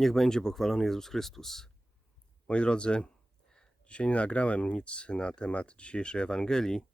Niech będzie pochwalony Jezus Chrystus. Moi drodzy, dzisiaj nie nagrałem nic na temat dzisiejszej Ewangelii.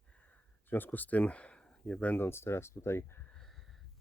W związku z tym, nie będąc teraz tutaj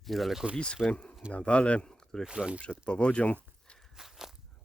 niedaleko Wisły, na wale, który chroni przed powodzią,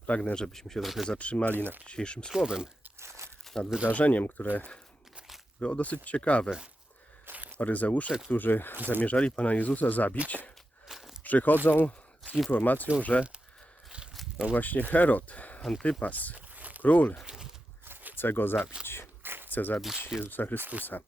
pragnę, żebyśmy się trochę zatrzymali nad dzisiejszym słowem, nad wydarzeniem, które było dosyć ciekawe. Faryzeusze, którzy zamierzali Pana Jezusa zabić, przychodzą z informacją, że no właśnie Herod, Antypas, król, chce go zabić. Chce zabić Jezusa Chrystusa.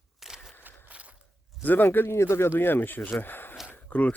Z Ewangelii nie dowiadujemy się, że król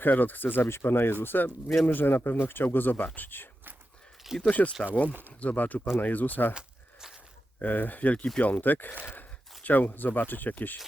Herod chce zabić Pana Jezusa. Wiemy, że na pewno chciał go zobaczyć. I to się stało. Zobaczył Pana Jezusa e, Wielki Piątek. Chciał zobaczyć jakieś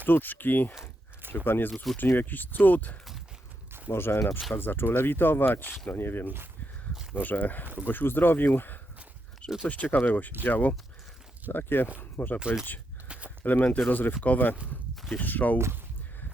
sztuczki, czy Pan Jezus uczynił jakiś cud. Może na przykład zaczął lewitować, no nie wiem, może kogoś uzdrowił, czy coś ciekawego się działo. Takie, można powiedzieć, elementy rozrywkowe, jakieś show,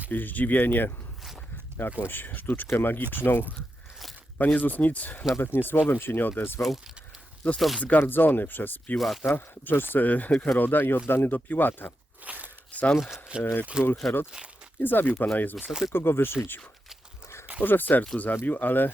jakieś zdziwienie, jakąś sztuczkę magiczną. Pan Jezus nic, nawet nie słowem się nie odezwał. Został wzgardzony przez Piłata, przez e, Heroda i oddany do Piłata. Sam e, król Herod nie zabił Pana Jezusa, tylko go wyszydził. Może w sercu zabił, ale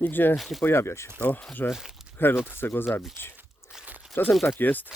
nigdzie nie pojawia się to, że Herod chce go zabić. Czasem tak jest,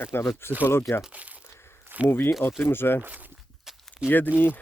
jak nawet psychologia mówi o tym, że jedni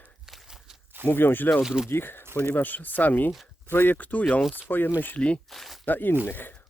mówią źle o drugich, ponieważ sami projektują swoje myśli na innych.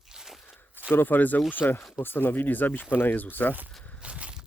Skoro faryzeusze postanowili zabić Pana Jezusa,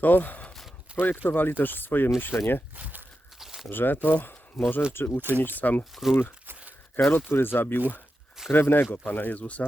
to projektowali też swoje myślenie, że to może czy uczynić sam król Herod, który zabił krewnego Pana Jezusa,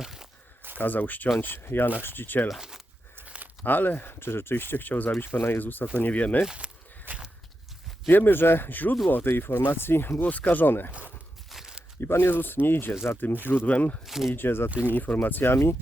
kazał ściąć Jana Chrzciciela. Ale czy rzeczywiście chciał zabić Pana Jezusa, to nie wiemy. Wiemy, że źródło tej informacji było skażone. I Pan Jezus nie idzie za tym źródłem, nie idzie za tymi informacjami.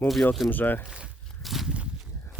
Mówi o tym, że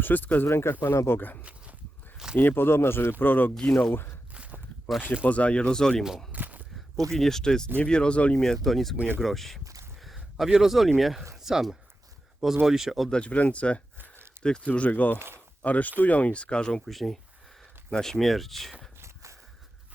wszystko jest w rękach Pana Boga. I niepodobna, żeby prorok ginął właśnie poza Jerozolimą. Póki jeszcze jest nie w Jerozolimie, to nic mu nie grozi. A w Jerozolimie sam pozwoli się oddać w ręce tych, którzy go aresztują i skażą później na śmierć.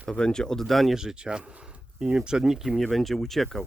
To będzie oddanie życia i przed nikim nie będzie uciekał.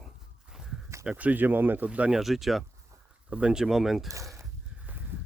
Jak przyjdzie moment oddania życia, to będzie moment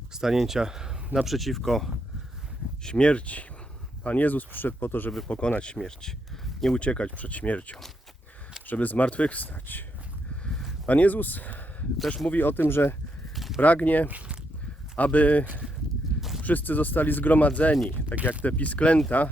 stanięcia naprzeciwko śmierci. Pan Jezus przyszedł po to, żeby pokonać śmierć, nie uciekać przed śmiercią, żeby zmartwychwstać. Pan Jezus też mówi o tym, że pragnie, aby wszyscy zostali zgromadzeni, tak jak te pisklęta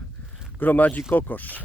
gromadzi kokosz.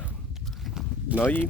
No i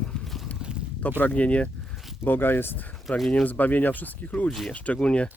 to pragnienie Boga jest pragnieniem zbawienia wszystkich ludzi, szczególnie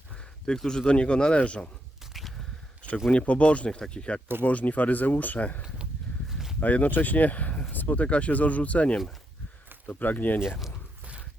tych, którzy do Niego należą. Szczególnie pobożnych, takich jak pobożni faryzeusze, a jednocześnie spotyka się z odrzuceniem to pragnienie.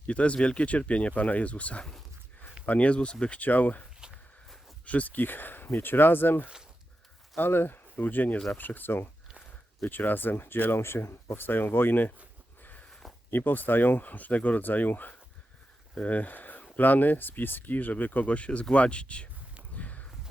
I to jest wielkie cierpienie Pana Jezusa. Pan Jezus by chciał wszystkich mieć razem, ale ludzie nie zawsze chcą być razem, dzielą się, powstają wojny i powstają różnego rodzaju e, plany, spiski, żeby kogoś zgładzić,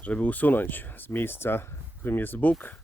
żeby usunąć z miejsca, w którym jest Bóg,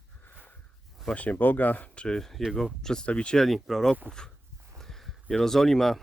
właśnie Boga, czy Jego przedstawicieli, proroków. Jerozolima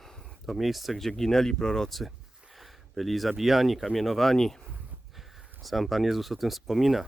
to miejsce, gdzie ginęli prorocy, byli zabijani, kamienowani. Sam Pan Jezus o tym wspomina.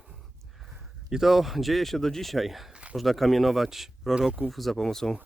I to dzieje się do dzisiaj. Można kamienować proroków za pomocą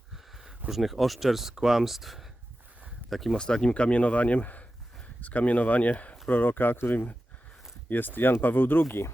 różnych oszczerstw, kłamstw. Takim ostatnim kamienowaniem jest kamienowanie proroka, którym jest Jan Paweł II.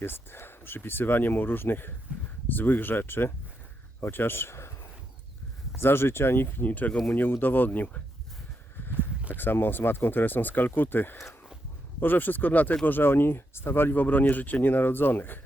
Jest przypisywanie mu różnych złych rzeczy, chociaż za życia nikt niczego mu nie udowodnił. Tak samo z matką Teresą z Kalkuty. Może wszystko dlatego, że oni stawali w obronie życia nienarodzonych.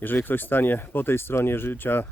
Jeżeli ktoś stanie po tej stronie życia,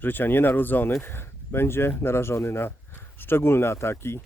życia nienarodzonych, będzie narażony na szczególne ataki,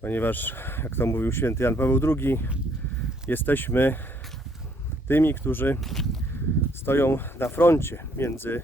ponieważ, jak to mówił święty Jan Paweł II, jesteśmy tymi, którzy stoją na froncie między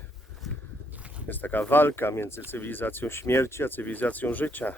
jest taka walka między cywilizacją śmierci a cywilizacją życia,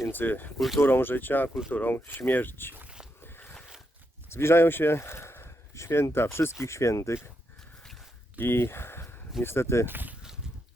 między kulturą życia a kulturą śmierci. Zbliżają się święta wszystkich świętych i niestety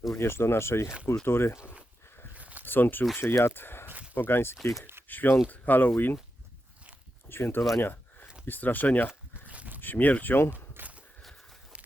również do naszej kultury sączył się jad pogańskich świąt Halloween, świętowania i straszenia śmiercią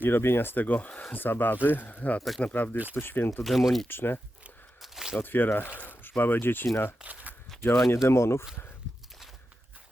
i robienia z tego zabawy, a tak naprawdę jest to święto demoniczne. Otwiera już małe dzieci na działanie demonów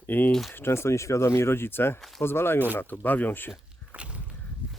i często nieświadomi rodzice pozwalają na to, bawią się.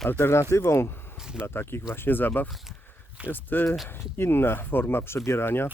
Alternatywą dla takich właśnie zabaw jest e, inna forma przebierania.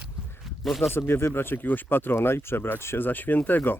Można sobie wybrać jakiegoś patrona i przebrać się za świętego.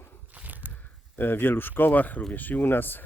E, W wielu szkołach, również i u nas.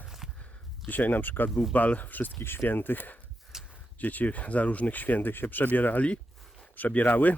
Dzisiaj na przykład był bal wszystkich świętych. Dzieci za różnych świętych się przebierali, przebierały.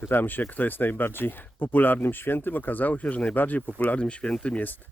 Pytałem się, kto jest najbardziej popularnym świętym. Okazało się, że najbardziej popularnym świętym jest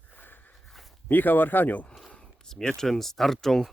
Michał Archanioł. Z mieczem, z tarczą.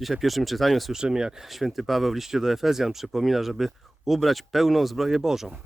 Dzisiaj w pierwszym czytaniu słyszymy, jak święty Paweł w liście do Efezjan przypomina, żeby ubrać pełną zbroję Bożą.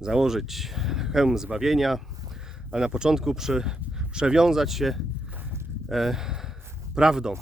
Założyć hełm zbawienia, a na początku przy, przewiązać się e, prawdą.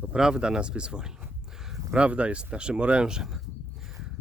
To prawda nas wyzwoli. Prawda jest naszym orężem.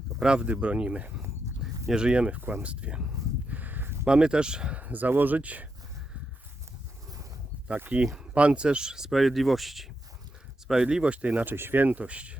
To prawdy bronimy. Nie żyjemy w kłamstwie. Mamy też założyć taki pancerz sprawiedliwości. Sprawiedliwość to inaczej świętość.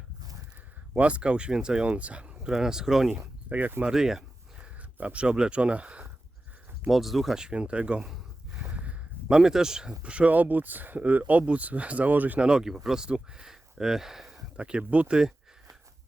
Łaska uświęcająca, która nas chroni, tak jak Maryja, a przeobleczona moc Ducha Świętego. Mamy też przeobóz, y, obóz założyć na nogi, po prostu e, takie buty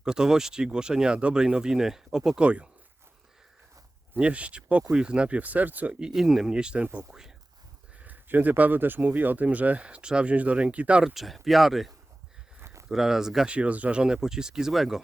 gotowości głoszenia dobrej nowiny o pokoju. Nieść pokój najpierw w sercu i innym nieść ten pokój. Święty Paweł też mówi o tym, że trzeba wziąć do ręki tarczę wiary, która zgasi rozżarzone pociski złego.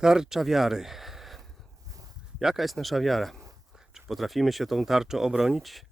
Tarcza wiary. Jaka jest nasza wiara? Czy potrafimy się tą tarczą obronić?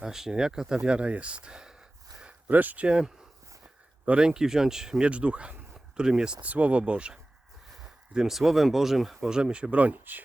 Właśnie, jaka ta wiara jest? Wreszcie do ręki wziąć miecz ducha, którym jest Słowo Boże. Tym Słowem Bożym możemy się bronić.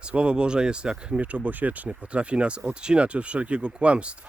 Słowo Boże jest jak miecz obosieczny, potrafi nas odcinać od wszelkiego kłamstwa.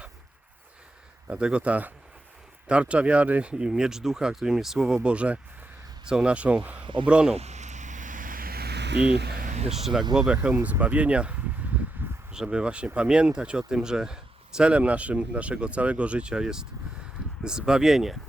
Dlatego ta tarcza wiary i miecz ducha, którym jest Słowo Boże, są naszą obroną. I jeszcze na głowę hełm zbawienia, żeby właśnie pamiętać o tym, że celem naszym, naszego całego życia jest zbawienie.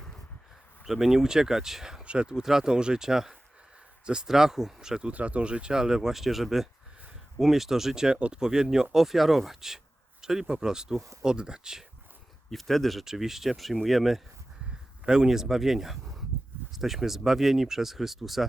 Żeby nie uciekać przed utratą życia ze strachu przed utratą życia, ale właśnie, żeby umieć to życie odpowiednio ofiarować, czyli po prostu oddać. I wtedy rzeczywiście przyjmujemy pełnię zbawienia. Jesteśmy zbawieni przez Chrystusa,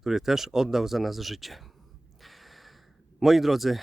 który też oddał za nas życie. Moi drodzy,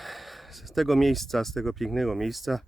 z tego miejsca, z tego pięknego miejsca,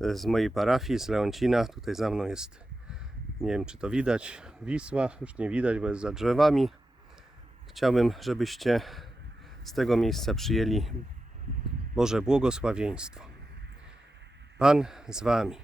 e, z mojej parafii, z Leoncina, tutaj za mną jest, nie wiem czy to widać, Wisła, już nie widać, bo jest za drzewami. Chciałbym, żebyście z tego miejsca przyjęli Boże błogosławieństwo. Pan z Wami.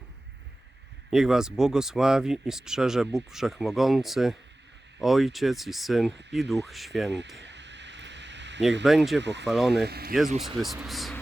Niech Was błogosławi i strzeże Bóg Wszechmogący, Ojciec i Syn i Duch Święty. Niech będzie pochwalony Jezus Chrystus.